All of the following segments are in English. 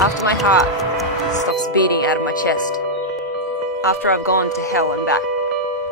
After my heart stops beating out of my chest. After I've gone to hell and back.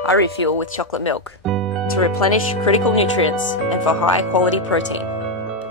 I refuel with chocolate milk to replenish critical nutrients and for high quality protein.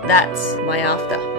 That's my after.